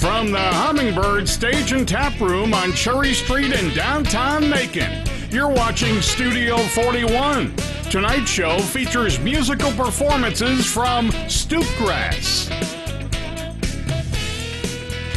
from the Hummingbird Stage and Tap Room on Cherry Street in downtown Macon. You're watching Studio 41. Tonight's show features musical performances from Stoopgrass.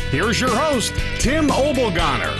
Here's your host, Tim Obelgoner.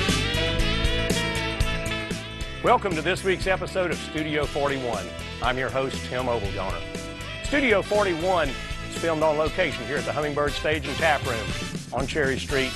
Welcome to this week's episode of Studio 41. I'm your host, Tim Obelgoner. Studio 41 is filmed on location here at the Hummingbird Stage and Tap Room on Cherry Street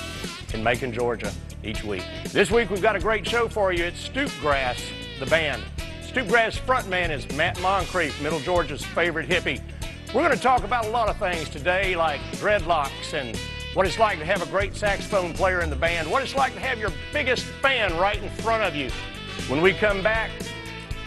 in Macon, Georgia, each week. This week we've got a great show for you. It's Stoopgrass, the band. Stoopgrass frontman is Matt Moncrief, Middle Georgia's favorite hippie. We're going to talk about a lot of things today, like dreadlocks and what it's like to have a great saxophone player in the band, what it's like to have your biggest fan right in front of you. When we come back,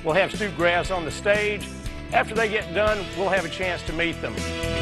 we'll have Stoopgrass on the stage. After they get done, we'll have a chance to meet them.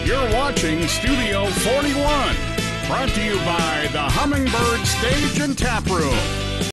You're watching Studio 41, brought to you by the Hummingbird Stage and Tap Room.